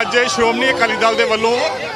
ਅੱਜ ਸ਼੍ਰੋਮਣੀ ਅਕਾਲੀ ਦਲ ਦੇ ਵੱਲੋਂ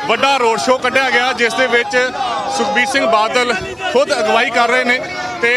ਵੱਡਾ ਰੋਡ ਸ਼ੋਅ ਕੱਢਿਆ ਗਿਆ, ਜਿਸ ਦੇ ਵਿੱਚ ਸੁਖਬੀਰ ਸਿੰਘ ਬਾਦਲ ਖੁਦ ਅਗਵਾਈ ਕਰ ਰਹੇ ਨੇ ਤੇ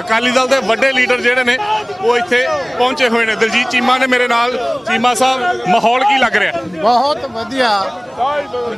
ਅਕਾਲੀ ਦਲ ਦੇ ਵੱਡੇ ਲੀਡਰ ਜਿਹੜੇ ਨੇ, ਉਹ ਇੱਥੇ ਪਹੁੰਚੇ ਹੋਏ ਨੇ। ਦਲਜੀਤ ਚੀਮਾ ਨੇ ਮੇਰੇ ਨਾਲ। ਚੀਮਾ ਸਾਹਿਬ, ਮਾਹੌਲ ਕੀ ਲੱਗ ਰਿਹਾ? ਬਹੁਤ ਵਧੀਆ।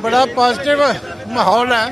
ਬੜਾ ਪੋਜ਼ਿਟਿਵ ਮਾਹੌਲ ਹੈ।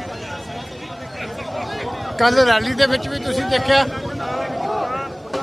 ਕੱਲ ਰੈਲੀ ਦੇ ਵਿੱਚ ਵੀ ਤੁਸੀਂ ਦੇਖਿਆ।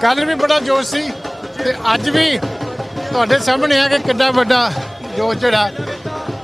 ਕੱਲ ਵੀ ਬੜਾ ਜੋਸ਼ ਸੀ ਤੇ ਅੱਜ ਵੀ ਤੁਹਾਡੇ ਸਾਹਮਣੇ ਆ ਕਿ ਕਿੰਨਾ ਵੱਡਾ ਜੋਸ਼ ਜਿਹੜਾ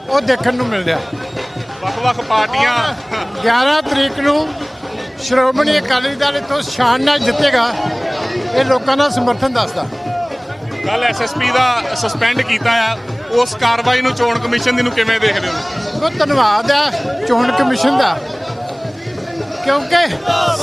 ਉਹ ਦੇਖਣ ਨੂੰ ਮਿਲ ਰਿਹਾ। ਵੱਖ-ਵੱਖ ਪਾਰਟੀਆਂ। 11 ਤਰੀਕ ਨੂੰ ਸ਼੍ਰੋਮਣੀ ਅਕਾਲੀ ਦਲ ਇੱਥੋਂ ਸ਼ਾਨ ਨਾਲ ਜਿੱਤੇਗਾ ਇਹ ਲੋਕਾਂ ਦਾ ਸਮਰਥਨ ਦੱਸਦਾ। ਕੱਲ ਐਸਐਸਪੀ ਦਾ ਸਸਪੈਂਡ ਕੀਤਾ ਆ ਉਸ ਕਾਰਵਾਈ ਨੂੰ ਚੋਣ ਕਮਿਸ਼ਨ ਦੀ ਨੂੰ ਕਿਵੇਂ ਦੇਖਦੇ ਹੋ? ਬਹੁਤ ਧੰਨਵਾਦ ਹੈ ਚੋਣ ਕਮਿਸ਼ਨ ਦਾ। ਕਿਉਂਕਿ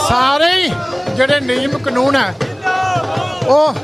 ਸਾਰੇ ਜਿਹੜੇ ਨਿਯਮ ਕਾਨੂੰਨ ਹੈ ਉਹ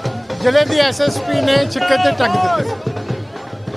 ਜ਼ਿਲ੍ਹੇ ਦੀ ਐਸਐਸਪੀ ਨੇ ਛਿੱਕੇ ਤੇ ਟੰਗ ਦਿੱਤੇ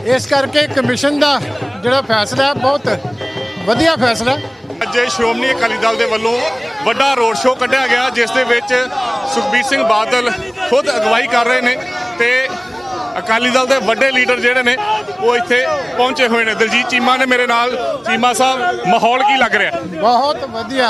ਇਸ ਕਰਕੇ ਕਮਿਸ਼ਨ ਦਾ ਜਿਹੜਾ ਫੈਸਲਾ ਹੈ ਬਹੁਤ ਵਧੀਆ ਫੈਸਲਾ ਅੱਜ ਸ਼੍ਰੋਮਣੀ ਅਕਾਲੀ ਦਲ ਦੇ ਵੱਲੋਂ ਵੱਡਾ ਰੋਡ ਸ਼ੋਅ ਕੱਢਿਆ ਗਿਆ ਜਿਸ ਦੇ ਵਿੱਚ ਸੁਖਬੀਰ ਸਿੰਘ ਬਾਦਲ ਖੁਦ ਅਗਵਾਈ ਕਰ ਰਹੇ ਨੇ ਤੇ ਅਕਾਲੀ ਦਲ ਦੇ ਵੱਡੇ ਲੀਡਰ ਜਿਹੜੇ ਨੇ ਉਹ ਇੱਥੇ ਪਹੁੰਚੇ ਹੋਏ ਨੇ। ਦਲਜੀਤ ਚੀਮਾ ਨੇ ਮੇਰੇ ਨਾਲ। ਚੀਮਾ ਸਾਹਿਬ ਮਾਹੌਲ ਕੀ ਲੱਗ ਰਿਹਾ? ਬਹੁਤ ਵਧੀਆ।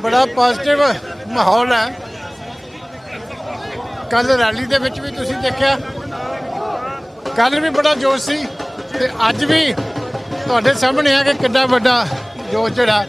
ਬੜਾ ਪੋਜ਼ਿਟਿਵ ਮਾਹੌਲ ਹੈ। ਕੱਲ ਰੈਲੀ ਦੇ ਵਿੱਚ ਵੀ ਤੁਸੀਂ ਦੇਖਿਆ। ਕੱਲ ਵੀ ਬੜਾ ਜੋਸ਼ ਸੀ ਤੇ ਅੱਜ ਵੀ ਤੁਹਾਡੇ ਸਾਹਮਣੇ ਆ ਕਿ ਕਿੰਨਾ ਵੱਡਾ ਜੋਸ਼ ਜਿਹੜਾ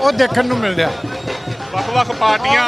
ਉਹ ਦੇਖਣ ਨੂੰ ਮਿਲ ਰਿਹਾ। ਵੱਖ-ਵੱਖ ਪਾਰਟੀਆਂ।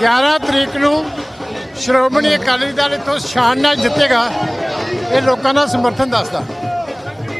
11 ਤਰੀਕ ਨੂੰ ਸ਼੍ਰੋਮਣੀ ਅਕਾਲੀ ਦਲ ਇੱਥੋਂ ਸ਼ਾਨ ਨਾਲ ਜਿੱਤੇਗਾ ਇਹ ਲੋਕਾਂ ਦਾ ਸਮਰਥਨ ਦੱਸਦਾ।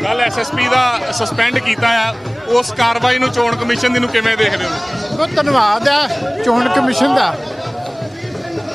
ਕੱਲ ਐਸਐਸਪੀ ਦਾ ਸਸਪੈਂਡ ਕੀਤਾ ਆ ਉਸ ਕਾਰਵਾਈ ਨੂੰ ਚੋਣ ਕਮਿਸ਼ਨ ਦੀ ਨੂੰ ਕਿਵੇਂ ਦੇਖਦੇ ਹੋ? ਬਹੁਤ ਧੰਨਵਾਦ ਹੈ ਚੋਣ ਕਮਿਸ਼ਨ ਦਾ।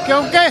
ਕਿਉਂਕਿ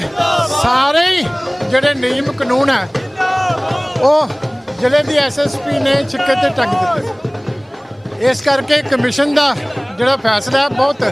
ਸਾਰੇ ਜਿਹੜੇ ਨਿਯਮ ਕਾਨੂੰਨ ਹੈ ਉਹ ਜ਼ਿਲ੍ਹੇ ਦੀ ਐਸਐਸਪੀ ਨੇ ਛਿੱਕੇ ਤੇ ਟੰਗ ਦਿੱਤੇ ਇਸ ਕਰਕੇ ਕਮਿਸ਼ਨ ਦਾ ਜਿਹੜਾ ਫੈਸਲਾ ਹੈ ਬਹੁਤ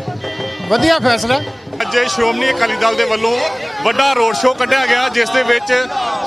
ਵਧੀਆ ਫੈਸਲਾ ਅੱਜ ਸ਼੍ਰੋਮਣੀ ਅਕਾਲੀ ਦਲ ਦੇ ਵੱਲੋਂ ਵੱਡਾ ਰੋਡ ਸ਼ੋਅ ਕੱਢਿਆ ਗਿਆ ਜਿਸ ਦੇ ਵਿੱਚ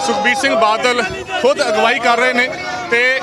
ਸੁਖਬੀਰ ਸਿੰਘ ਬਾਦਲ ਖੁਦ ਅਗਵਾਈ ਕਰ ਰਹੇ ਨੇ ਤੇ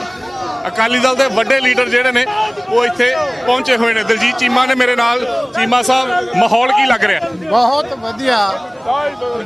ਅਕਾਲੀ ਦਲ ਦੇ ਵੱਡੇ ਲੀਡਰ ਜਿਹੜੇ ਨੇ ਉਹ ਇੱਥੇ ਪਹੁੰਚੇ ਹੋਏ ਨੇ। ਦਲਜੀਤ ਚੀਮਾ ਨੇ ਮੇਰੇ ਨਾਲ। ਚੀਮਾ ਸਾਹਿਬ ਮਾਹੌਲ ਕੀ ਲੱਗ ਰਿਹਾ? ਬਹੁਤ ਵਧੀਆ।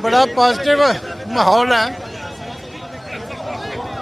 ਬੜਾ ਪੋਜ਼ਿਟਿਵ ਮਾਹੌਲ ਹੈ।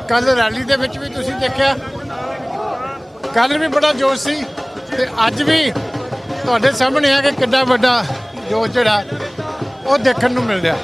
ਕੱਲ ਰੈਲੀ ਦੇ ਵਿੱਚ ਵੀ ਤੁਸੀਂ ਦੇਖਿਆ। ਕੱਲ ਵੀ ਬੜਾ ਜੋਸ਼ ਸੀ ਤੇ ਅੱਜ ਵੀ ਤੁਹਾਡੇ ਸਾਹਮਣੇ ਆ ਕਿ ਕਿੰਨਾ ਵੱਡਾ ਜੋਸ਼ ਜਿਹੜਾ ਉਹ ਦੇਖਣ ਨੂੰ ਮਿਲ ਰਿਹਾ।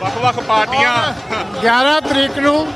ਵੱਖ-ਵੱਖ ਪਾਰਟੀਆਂ। 11 ਤਰੀਕ ਨੂੰ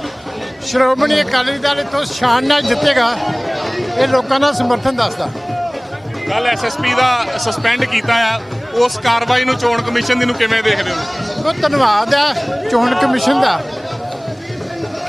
ਸ਼੍ਰੋਮਣੀ ਅਕਾਲੀ ਦਲ ਇੱਥੋਂ ਸ਼ਾਨ ਨਾਲ ਜਿੱਤੇਗਾ ਇਹ ਲੋਕਾਂ ਦਾ ਸਮਰਥਨ ਦੱਸਦਾ। ਕੱਲ ਐਸਐਸਪੀ ਦਾ ਸਸਪੈਂਡ ਕੀਤਾ ਆ। ਉਸ ਕਾਰਵਾਈ ਨੂੰ ਚੋਣ ਕਮਿਸ਼ਨ ਦੀ ਨੂੰ ਕਿਵੇਂ ਦੇਖਦੇ ਹੋ? ਬਹੁਤ ਧੰਨਵਾਦ ਹੈ ਚੋਣ ਕਮਿਸ਼ਨ ਦਾ।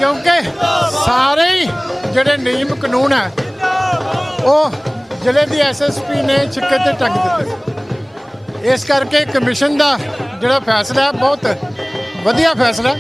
ਕਿਉਂਕਿ ਸਾਰੇ ਹੀ ਜਿਹੜੇ ਨਿਯਮ ਕਾਨੂੰਨ ਹੈ, ਉਹ ਜ਼ਿਲ੍ਹੇ ਦੀ ਐਸਐਸਪੀ ਨੇ ਛਿੱਕੇ ਤੇ ਟੰਗ ਦਿੱਤੇ ਇਸ ਕਰਕੇ ਕਮਿਸ਼ਨ ਦਾ ਜਿਹੜਾ ਫੈਸਲਾ ਬਹੁਤ ਵਧੀਆ ਫੈਸਲਾ